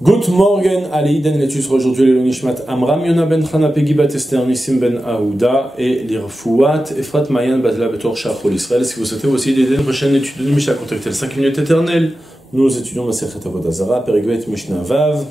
Good morning, Ali Den Letus aujourd'hui le Nishmat Amram Yona ben Chana Pegibat Esther Nissim ben Aouda et l'Irfouat Efrat Mayan Batla Betor Shachol Israël. Si vous souhaitez aussi aider une prochaine étude de Mishnah, contactez le 5 minutes éternelles. Nous étudions la Sechet Avodazara, Perigvet Mishnah Vav.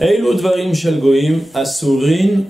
Eilu Dvarim Shel Goim Asurin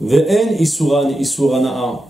Ve'en Isuran Isurana'a.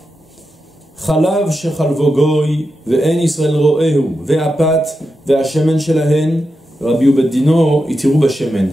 חלב שחלבו גוי ואין ישראל רואהו, והפת והשמן שלהן רבי עובד דינו יתירו בשמן,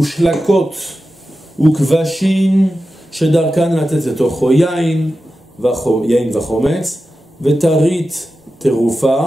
ושלקות וכבשים שדרכן לתת לתוכו יין, יין וחומץ, וטרית תרופה,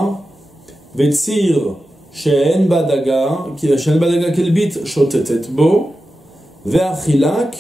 וציר שאין בה דגה, שאין בה דגה כלבית שוטטת בו, והחילק,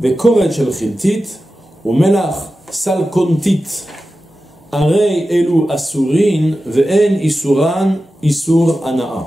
וכורת של חלטית, ומלח סלקונטית. הרי אלו אסורין, ואין איסורן איסור הנאה.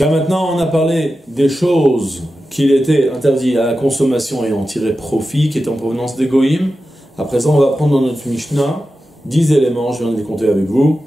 Jusqu'à maintenant, on a parlé des choses qu'il était interdit à la consommation et en tirer profit, qui étaient en provenance des Goïm. À présent, on va prendre dans notre Mishnah 10 éléments, je viens de les compter avec vous,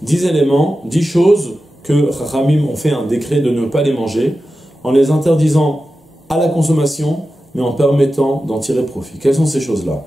10 éléments, 10 choses que Chachamim ont fait un décret de ne pas les manger, en les interdisant à la consommation, mais en permettant d'en tirer profit. Quelles sont ces choses-là?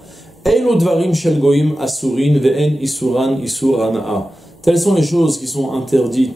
Telles sont les choses qui sont interdites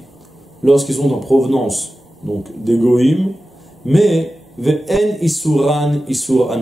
lorsqu'ils sont en provenance donc d'égoïm, mais ve'en isuran isur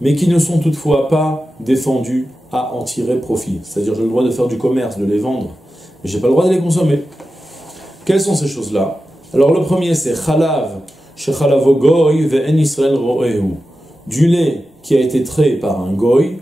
mais qui ne sont toutefois pas défendus à en tirer profit. C'est-à-dire j'ai le droit de faire du commerce, de les vendre, mais j'ai pas le droit de les consommer. Quelles sont ces choses-là? Alors le premier c'est chalav, shechalavo goy ve'en israel ro'ehu, du lait qui a été trait par un goy,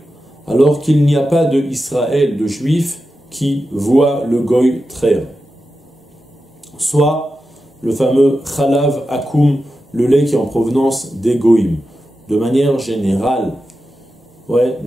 alors qu'il n'y a pas de Israël, de juifs, qui voit le goy traire soit le fameux Khalav Akum, le lait qui est en provenance des Goïm. De manière générale, ouais,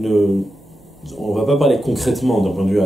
on ne va pas parler concrètement d'un point de vue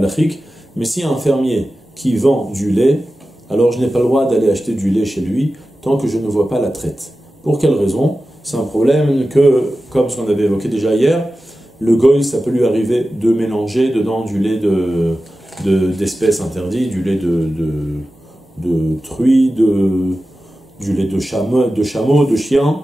l'Afrique, mais si un fermier qui vend du lait, alors je n'ai pas le droit d'aller acheter du lait chez lui tant que je ne vois pas la traite. Pour quelle raison? C'est un problème que, comme ce qu'on avait évoqué déjà hier, le goy, ça peut lui arriver de mélanger dedans du lait d'espèces de, interdites, du lait de truie, de, du lait de chameau, de, chameau, de chien.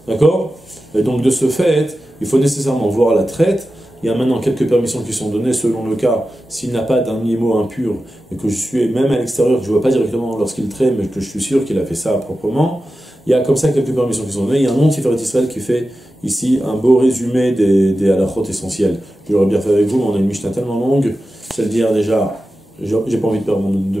D'accord? Et donc de ce fait, il faut nécessairement voir la traite. Il y a maintenant quelques permissions qui sont données selon le cas. S'il n'a pas d'animaux impurs et que je suis même à l'extérieur, que je ne vois pas directement lorsqu'il traite, mais que je suis sûr qu'il a fait ça proprement, il y a comme ça quelques permissions qui sont données. Il y a un nom Tiferet Israël qui fait ici un beau résumé des, des halachot essentiels. Je bien fait avec vous, mais on a une Mishnah tellement longue, celle d'hier déjà, j'ai pas envie de perdre mon, de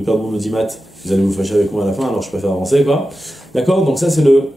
perdre mon audimat, vous allez vous fâcher avec moi à la fin, alors je préfère avancer, quoi. D'accord? Donc ça, c'est le,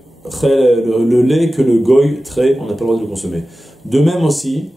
le, lait que le goy trait, on n'a pas le droit de le consommer. De même aussi,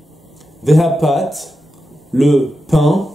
vehapat, le pain,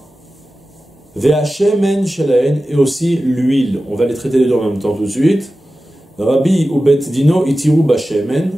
vehachemen shelaen, et aussi l'huile. On va les traiter les deux en même temps tout de suite. Rabbi ou bet dino itiru bashemen.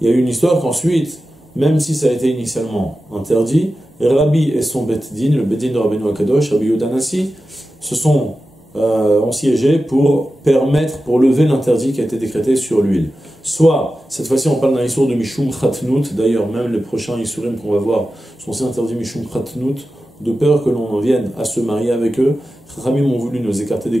Il y a une histoire qu'ensuite, même si ça a été initialement interdit, Rabbi et son Beddin, le Beddin de Rabbeinu Akadosh, Rabbi Yodanasi, se sont euh, ont siégé pour permettre, pour lever l'interdit qui a été décrété sur l'huile. Soit, cette fois-ci on parle d'un issour de Mishum Khatnout, d'ailleurs même les prochains isurim qu'on va voir sont aussi interdits Mishum Khatnout, de peur que l'on en vienne à se marier avec eux. Rabbi ont voulu nous écarter des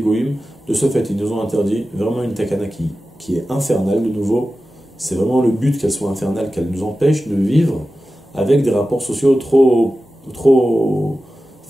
de ce fait ils nous ont interdit vraiment une takana qui, qui est infernale de nouveau. C'est vraiment le but qu'elle soit infernale, qu'elle nous empêche de vivre avec des rapports sociaux trop, trop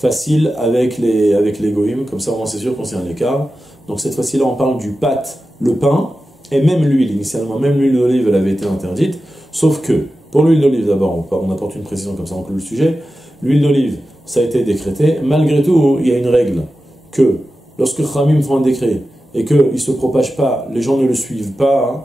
faciles avec les, avec les goïms, comme ça on c'est sûr qu'on s'est un écart. Donc cette fois-ci là on parle du pâte, le pain, et même l'huile, initialement même l'huile d'olive elle avait été interdite, sauf que, pour l'huile d'olive d'abord, on, apporte une précision comme ça on clôt le sujet, l'huile d'olive ça a été décrété, malgré tout il y a une règle, que lorsque Khamim font un décret, et qu'il ne se propage pas, les gens ne le suivent pas, hein,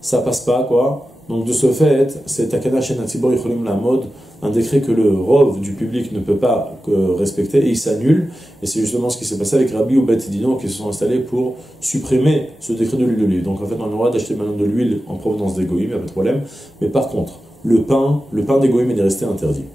ça passe pas quoi, donc de ce fait, c'est Takana Shenatzibor Yicholim la mode, un décret que le rov du public ne peut pas respecter et il s'annule. Et c'est justement ce qui s'est passé avec Rabbi ou Bet Dino qui se sont installés pour supprimer ce décret de l'huile d'olive. Donc en fait, on a le droit d'acheter maintenant de l'huile en provenance des goïms, il n'y a pas de problème. Mais par contre, le pain, le pain est resté interdit.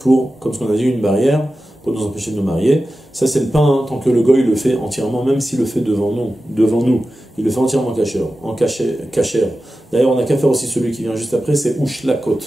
Pour, comme ce qu'on a dit, une barrière pour nous empêcher de nous marier. Ça, c'est le pain, hein, tant que le goy le fait entièrement, même s'il le fait devant nous, devant nous, il le fait entièrement cachère, en cachère. D'ailleurs, on n'a qu'à faire aussi celui qui vient juste après, c'est ushlakot.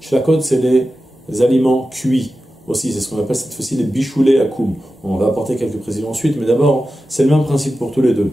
Shlakot, c'est les aliments cuits aussi, c'est ce qu'on appelle cette fois-ci les bichoulés à koum. On va apporter quelques précisions ensuite, mais d'abord, c'est le même principe pour tous les deux.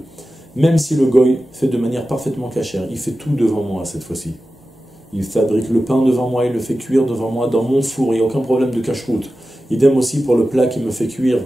même si le goy fait de manière parfaitement cachère, il fait tout devant moi cette fois-ci. Il fabrique le pain devant moi, il le fait cuire devant moi dans mon four, il n'y a aucun problème de cache-route. Idem aussi pour le plat qui me fait cuire.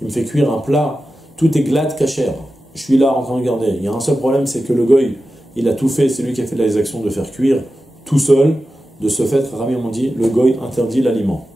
Il me fait cuire un plat, tout est glad cachère. Je suis là en train de regarder. Il y a un seul problème, c'est que le goy, il a tout fait, c'est lui qui a fait les actions de faire cuire tout seul. De ce fait, Rami m'ont dit, le goy interdit l'aliment.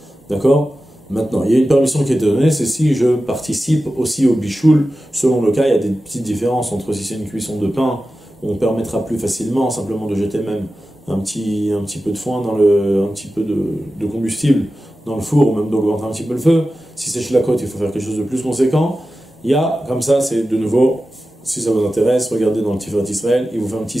D'accord? Maintenant, il y a une permission qui est donnée, c'est si je participe aussi au bichoul. Selon le cas, il y a des petites différences entre si c'est une cuisson de pain, on permettra plus facilement simplement de jeter même un petit, un petit peu de foin, dans le, un petit peu de, combustible dans le four, ou même d'augmenter un petit peu le feu. Si c'est chez la côte, il faut faire quelque chose de plus conséquent. Il y a, comme ça, c'est de nouveau, si ça vous intéresse, regardez dans le Tiferet Israël, il vous fait un petit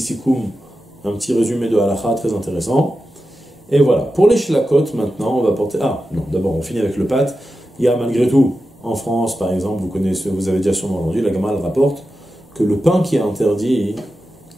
sikoum, un petit résumé de halakha très intéressant. Et voilà. Pour les shlakot, maintenant, on va porter. Ah, non, d'abord, on finit avec le pâte. Il y a malgré tout, en France, par exemple, vous connaissez, vous avez déjà sûrement entendu, la Gamal rapporte que le pain qui est interdit,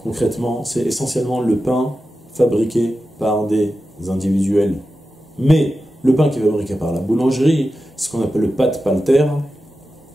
concrètement, c'est essentiellement le pain fabriqué par des individuels. Mais le pain qui est fabriqué par la boulangerie, ce qu'on appelle le pâte palter,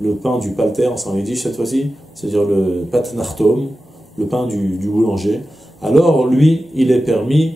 le pain du palter, en dit cette fois-ci, c'est-à-dire le pâte nartom, le pain du, du boulanger, alors lui, il est permis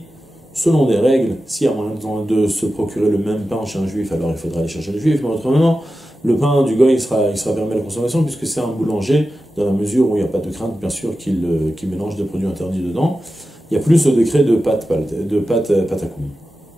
selon des règles, s'il y a moyen de se procurer le même pain chez un juif, alors il faudra aller chercher le juif, mais autrement, le pain du goy il sera, il sera permis à la consommation puisque c'est un boulanger, dans la mesure où il n'y a pas de crainte, bien sûr, qu'il euh, mélange des produits interdits dedans. Il y a plus ce décret de pâte, de pâte, euh, pâte akoum.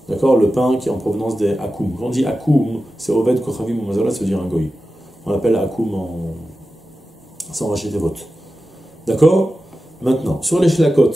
D'accord? Le pain qui est en provenance des akoum. Quand on dit akoum, c'est oved kochavim mazala, ça veut dire un goy. On l'appelle akoum sans racheter votes. D'accord? Maintenant, sur les shlakot.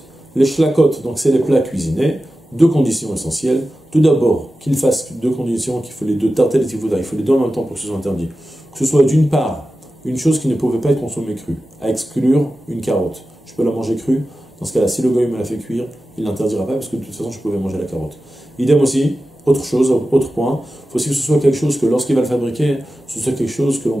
Les shlakot, donc c'est les plats cuisinés deux conditions essentielles. Tout d'abord, qu'il fasse deux conditions, qu'il faut les deux tartelles il faut les deux en même temps pour que ce soit interdit. Que ce soit d'une part, une chose qui ne pouvait pas être consommée crue, à exclure une carotte. Je peux la manger crue, dans ce cas-là, si le goy me la fait cuire, il l'interdira pas parce que de toute façon, je pouvais manger la carotte. Idem aussi, autre chose, autre point, il faut aussi que ce soit quelque chose que lorsqu'il va le fabriquer, ce soit quelque chose que l'on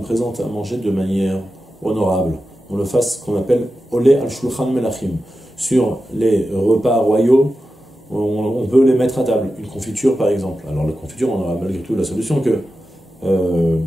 présente à manger de manière honorable. On le fasse ce qu'on appelle olé al-shulchan melachim. Sur les repas royaux, on, peut les mettre à table. Une confiture, par exemple. Alors, la confiture, on aura malgré tout la solution que, euh,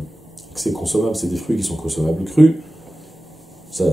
c'est consommable, c'est des fruits qui sont consommables crus. Ça,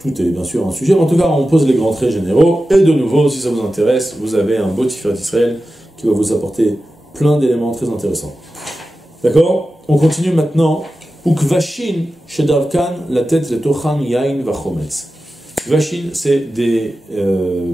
tout est bien sûr un sujet, en tout cas, on pose les grands traits généraux. Et de nouveau, si ça vous intéresse, vous avez un beau Tiferet Israël qui va vous apporter plein d'éléments très intéressants. D'accord? On continue maintenant. Ukvashin Shedarkan, la tête de Tochan Yain Vachometz. Vashin, c'est des, euh,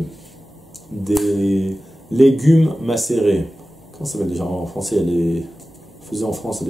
des légumes macérés. Comment ça s'appelle déjà en français les faisait en France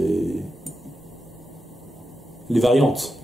les variantes.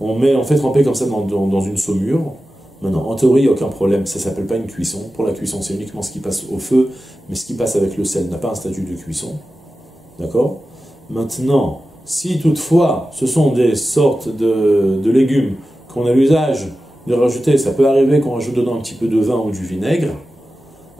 On met en fait tremper comme ça dans, dans, une saumure. Maintenant, en théorie, il n'y a aucun problème, ça ne s'appelle pas une cuisson. Pour la cuisson, c'est uniquement ce qui passe au feu, mais ce qui passe avec le sel n'a pas un statut de cuisson. D'accord? Maintenant, si toutefois ce sont des sortes de, de légumes qu'on a l'usage de rajouter, ça peut arriver qu'on rajoute dedans un petit peu de vin ou du vinaigre,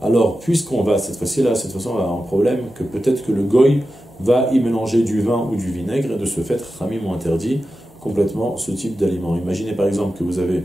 alors, puisqu'on va, cette fois-ci, là, cette façon, on avoir un problème que peut-être que le goy va y mélanger du vin ou du vinaigre, et de ce fait, Ramim ont interdit complètement ce type d'aliment. Imaginez par exemple que vous avez,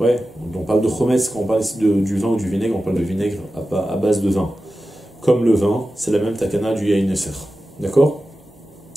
ouais, on parle de chometz, quand on parle du vin ou du vinaigre, on parle de vinaigre à, base de vin. Comme le vin, c'est la même takana du yaïneser. D'accord?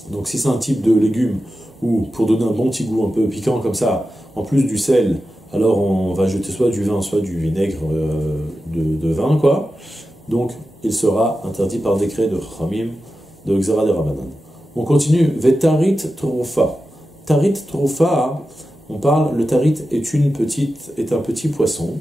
Donc si c'est un type de légume où, pour donner un bon petit goût un peu piquant comme ça, en plus du sel, alors on va jeter soit du vin, soit du vinaigre euh, de, vin, quoi. Donc il sera interdit par décret de Khamim, de Xera de Ramadan. On continue. Vetarit trofa. Tarit trofa, on parle, le tarit est une petite, est un petit poisson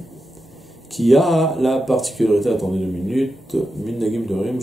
qui a la particularité, attendez deux minutes, Minnagim de Rim,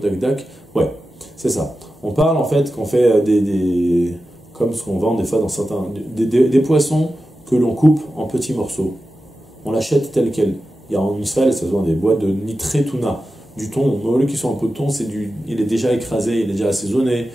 Dagdak. Ouais, c'est ça. On parle en fait qu'on fait des, comme ce qu'on vend des fois dans certains, des poissons que l'on coupe en petits morceaux. On l'achète tel quel. Il y a en Israël, ça se vend des boîtes de nitré tuna, du thon. Mais au lieu qu'il soit un peu de thon, c'est du, il est déjà écrasé, il est déjà assaisonné.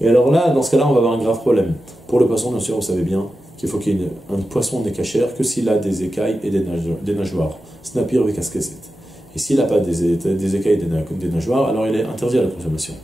Et alors là, dans ce cas-là, on va avoir un grave problème. Pour le poisson, bien sûr, vous savez bien qu'il faut qu'il y ait un poisson n'est cachère que s'il a des écailles et des, des nageoires. Snapir avec Et s'il n'a pas des, des, écailles et des, nageoires, alors il est interdit à la consommation.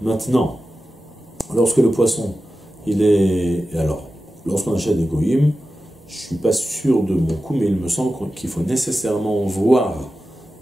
Maintenant, lorsque le poisson, il est. Alors, lorsqu'on achète des goïms, je ne suis pas sûr de mon coup, mais il me semble qu'il faut nécessairement voir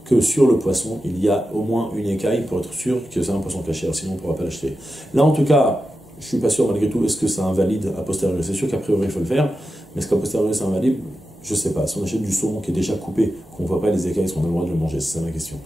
que sur le poisson, il y a au moins une écaille pour être sûr que c'est un poisson caché, sinon on ne pourra pas l'acheter. Là, en tout cas, je suis pas sûr malgré tout, est-ce que ça invalide a posteriori C'est sûr qu'a priori il faut le faire, mais est-ce qu'a posteriori c'est invalide? Je sais pas. Si on achète du saumon qui est déjà coupé, qu'on voit pas les écailles, est-ce qu'on a le droit de le manger? C'est ça ma question.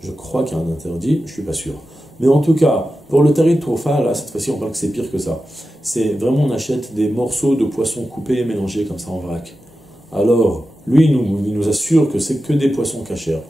Je crois qu'il y a un interdit, je suis pas sûr. Mais en tout cas, pour le tarif Troufa, là, cette fois-ci, on parle que c'est pire que ça. C'est vraiment, on achète des morceaux de poisson coupés et mélangés comme ça en vrac. Alors, lui, il nous, il nous assure que c'est que des poissons cachers.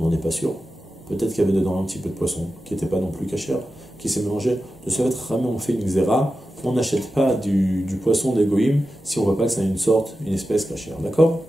On n'est pas sûr. Peut-être qu'il y avait dedans un petit peu de poisson qui n'était pas non plus cachère, qui s'est mélangé. De ce fait, vraiment, on fait une xéra. On n'achète pas du, du poisson d'égoïm si on ne voit pas que c'est une sorte, une espèce cachère. D'accord?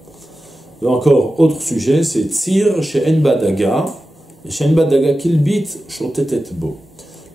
Encore, autre sujet, c'est tir chez Enbadaga.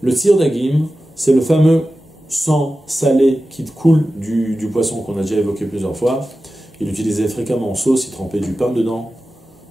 Le tir d'agim, c'est le fameux sang salé qui coule du, poisson qu'on a déjà évoqué plusieurs fois. Il utilisait fréquemment en sauce, il trempait du pain dedans,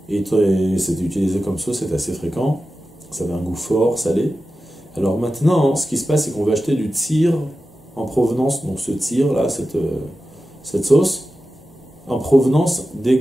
et c'était utilisé comme sauce, c'est assez fréquent. Ça avait un goût fort, salé. Alors maintenant, ce qui se passe, c'est qu'on veut acheter du tir en provenance, donc ce tir là, cette, euh, cette sauce, en provenance des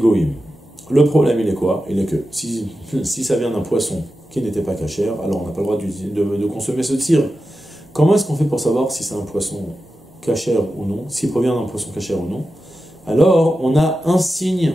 Le problème, il est quoi? Il est que si, si ça vient d'un poisson qui n'était pas cachère, alors on n'a pas le droit de, consommer ce tir. Comment est-ce qu'on fait pour savoir si c'est un poisson cachère ou non, s'il provient d'un poisson cachère ou non? Alors, on a un signe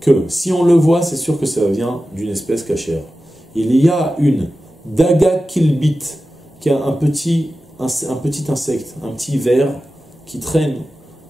que si on le voit, c'est sûr que ça vient d'une espèce cachère. Il y a une daga kilbit, qui a un petit, un, petit insecte, un petit ver qui traîne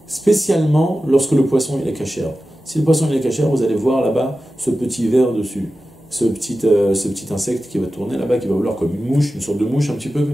spécialement lorsque le poisson est cachère. Si le poisson il est cachère, vous allez voir là-bas ce petit ver dessus, ce petit, euh, ce petit insecte qui va tourner là-bas, qui va vouloir comme une mouche, une sorte de mouche un petit peu,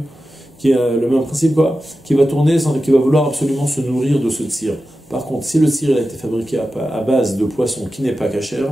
qui a le même principe quoi, qui va tourner, qui va vouloir absolument se nourrir de ce tir. Par contre, si le cire a été fabriqué à, base de poisson qui n'est pas cachère,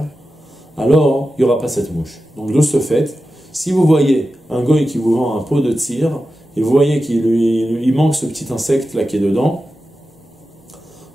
alors il n'y aura pas cette mouche. Donc de ce fait, si vous voyez un goy qui vous vend un pot de tir, et vous voyez qu'il lui, manque ce petit insecte là qui est dedans,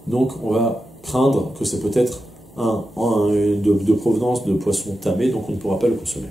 donc on va craindre que c'est peut-être de, provenance de poisson tamé, donc on ne pourra pas le consommer.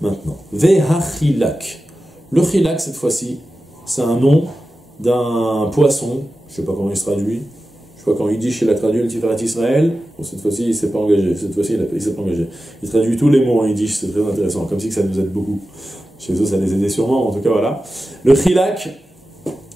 Maintenant, Vehachilak. Le chilak, cette fois-ci, c'est un nom d'un poisson, je ne sais pas comment il se traduit, je crois qu'en Yiddish, il a traduit le Tiferet Israël. Bon, cette fois-ci, il s'est pas engagé. Cette fois-ci, il s'est pas engagé. Il traduit tous les mots en Yiddish, c'est très intéressant. Comme si ça nous aide beaucoup. Chez eux, ça les aidait sûrement. En tout cas, voilà. Le chilak,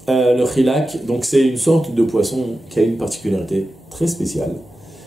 euh, le chilak, donc c'est une sorte de poisson qui a une particularité très spéciale.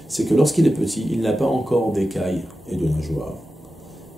C'est que lorsqu'il est petit, il n'a pas encore d'écailles et de nageoires.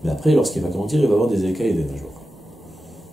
Mais après, lorsqu'il va grandir, il va avoir des écailles et des nageoires.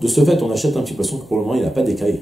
De ce fait, on achète un petit poisson que pour le moment, il n'a pas d'écailles.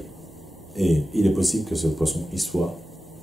Et il est possible que ce poisson y soit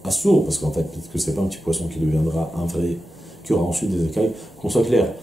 assourd, parce qu'en fait, peut-être que c'est pas un petit poisson qui deviendra un vrai, qui aura ensuite des écailles. Qu'on soit clair,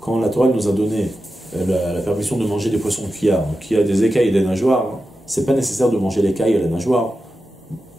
quand la Torah nous a donné euh, la, permission de manger des poissons qui a, qui a des écailles et des nageoires, c'est pas nécessaire de manger l'écaille et les nageoires.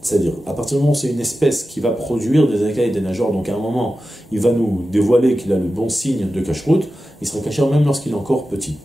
C'est-à-dire, à partir du moment où c'est une espèce qui va produire des écailles et des nageoires, donc à un moment, il va nous dévoiler qu'il a le bon signe de cache-route, il sera caché même lorsqu'il est encore petit.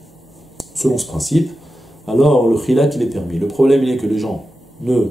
Selon ce principe, alors le khilak il est permis. Le problème il est que les gens ne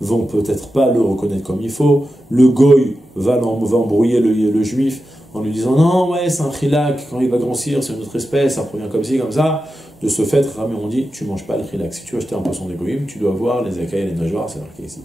vont peut-être pas le reconnaître comme il faut. Le goy va, embrouiller le, juif en lui disant non, ouais, c'est un chilak, quand il va grossir, c'est une autre espèce, ça provient comme ci, comme ça. De ce fait, Ramé on dit tu manges pas le chilak. Si tu veux acheter un poisson d'égoïme, tu dois voir les écailles et les nageoires, c'est marqué ici.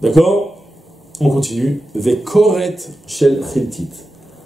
D'accord? On continue. Vekoret shel chiltit.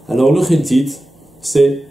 Alors le chiltit, c'est.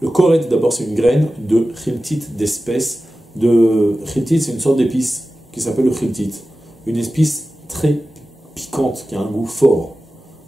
Le koret, d'abord, c'est une graine de chiltit d'espèce. De chiltit, c'est une sorte d'épice qui s'appelle le khiltit, une épice très piquante, qui a un goût fort.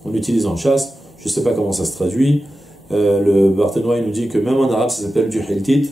On l'utilise en chasse, je ne sais pas comment ça se traduit. Euh, le Barthénois nous dit que même en arabe ça s'appelle du hiltit,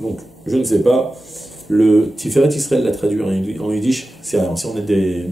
donc je ne sais pas. Le Tiferet Israël l'a traduit en yiddish, si on est des,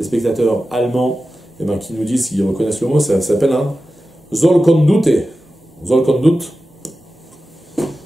spectateurs allemands eh ben, qui nous disent, s'ils reconnaissent le mot, ça, s'appelle un. Zolkondut.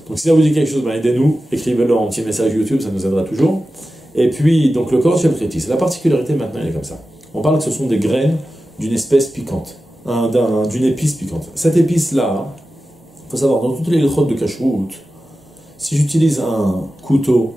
Donc si ça vous dit quelque chose, ben, aidez-nous, écrivez-le en petit message YouTube, ça nous aidera toujours. Et puis, donc le corps cheltrétis. La particularité maintenant, elle est comme ça. On parle que ce sont des graines d'une espèce piquante, d'une épice piquante. Cette épice-là, il faut savoir, dans toutes les grottes de cacheroute, si j'utilise un couteau,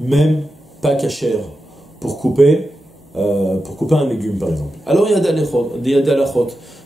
même pas cachère, pour couper, euh, pour couper un légume par exemple. Alors il y a des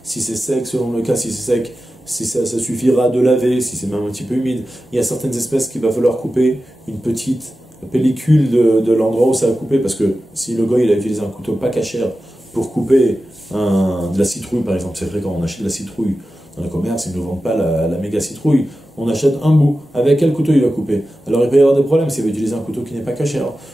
si c'est sec, selon le cas, si c'est sec, si ça, ça, suffira de laver, si c'est même un petit peu humide. Il y a certaines espèces qu'il va falloir couper une petite pellicule de, l'endroit où ça a coupé, parce que si le goy il a utilisé un couteau pas cachère pour couper de la citrouille, par exemple, c'est vrai quand on achète de la citrouille, Dans le commerce, ils ne vendent pas la, méga citrouille. On achète un bout. Avec quel couteau il va couper? Alors il peut y avoir des problèmes s'il veut utiliser un couteau qui n'est pas caché.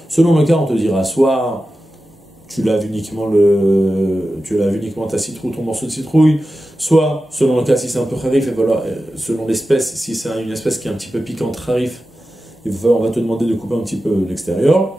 selon le cas, on te dira soit tu laves uniquement le, tu laves uniquement ta citrouille, ton morceau de citrouille, soit selon le cas si c'est un peu harif, et voilà, euh, selon l'espèce, si c'est une espèce qui est un petit peu piquante, harif, on va te demander de couper un petit peu l'extérieur.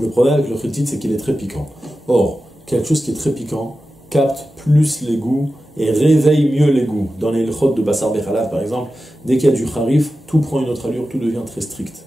Le problème avec le khitit, c'est qu'il est très piquant. Or, quelque chose qui est très piquant capte plus les goûts et réveille mieux les goûts. Dans les ilchot de Bassar Bechalav, par exemple, dès qu'il y a du harif, tout prend une autre allure, tout devient très strict.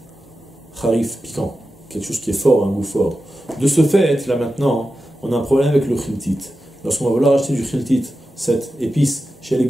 Harif, piquant, quelque chose qui est fort, un goût fort. De ce fait, là maintenant, on a un problème avec le khiltit. Lorsqu'on va vouloir acheter du khiltit, cette épice, chez les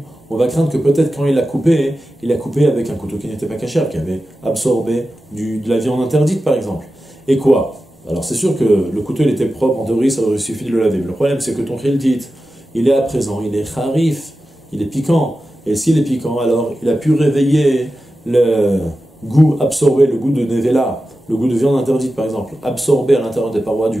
on va craindre que peut-être quand il l'a coupé, il a coupé avec un couteau qui n'était pas caché, qui avait absorbé de la viande interdite, par exemple. Et quoi? Alors c'est sûr que le couteau il était propre, en théorie ça aurait suffi de le laver. le problème c'est que ton khiltit, il est à présent, il est harif, il est piquant. Et s'il est piquant, alors il a pu réveiller le goût absorbé, le goût de nevela, le goût de viande interdite par exemple, absorbé à l'intérieur des parois du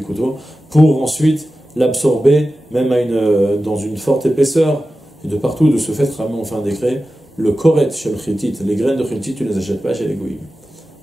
couteau, pour ensuite l'absorber même dans une forte épaisseur, et de partout, de ce fait, Ramon on fait un décret, le koret chez le les graines de chitit, tu ne les achètes pas chez les.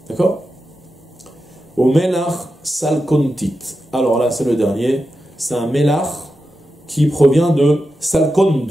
D'accord? Au melach salkontit. Alors là, c'est le dernier, c'est un melach qui provient de salkond.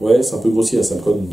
Ouais, c'est un peu grossier la salkond.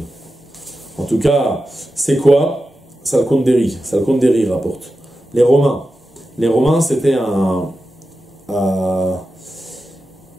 En tout cas, c'est quoi Salkonderi. Salkonderi rapporte. Les Romains. Les Romains, c'était un. Euh,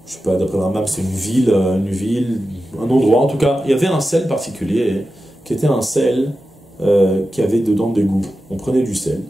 je sais pas, d'après même, c'est une ville, une ville, un endroit. En tout cas, il y avait un sel particulier qui était un sel euh, qui avait dedans des goûts. On prenait du sel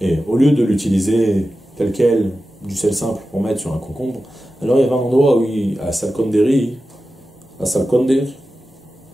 et au lieu de l'utiliser tel quel, du sel simple pour mettre sur un concombre, alors il y avait un endroit où il, à Salkonderi, à Salkonder,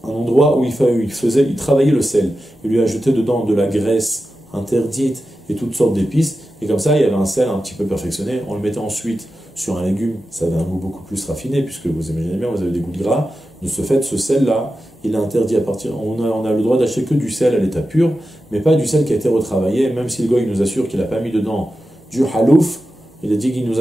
un endroit où il, il travaillait le sel. Il lui ajoutait dedans de la graisse interdite et toutes sortes d'épices. Et comme ça, il y avait un sel un petit peu perfectionné. On le mettait ensuite sur un légume, ça avait un goût beaucoup plus raffiné, puisque vous imaginez bien, vous avez des goûts de gras. De ce fait, ce sel-là, il est interdit à partir. On a, le droit d'acheter que du sel à l'état pur, mais pas du sel qui a été retravaillé, même si le goy nous assure qu'il n'a pas mis dedans du halouf, il a dit qu'il nous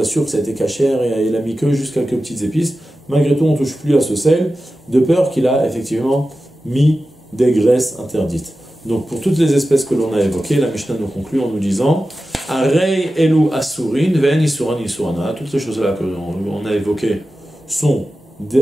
assure que ça a été cachère et il a mis que juste quelques petites épices. Malgré tout, on ne touche plus à ce sel, de peur qu'il a effectivement mis des graisses interdites. Donc pour toutes les espèces que l'on a évoquées, la Mishnah nous conclut en nous disant Arei elu asurin ven isuran isurana. Toutes ces choses-là que l'on a évoquées sont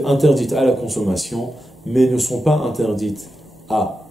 interdites à la consommation, mais ne sont pas interdites à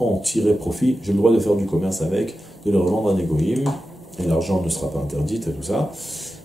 en tirer profit. J'ai le droit de faire du commerce avec, de les revendre à des goïms, et l'argent ne sera pas interdit et tout ça.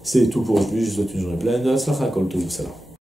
C'est tout pour aujourd'hui. Je vous souhaite une journée pleine. Salam.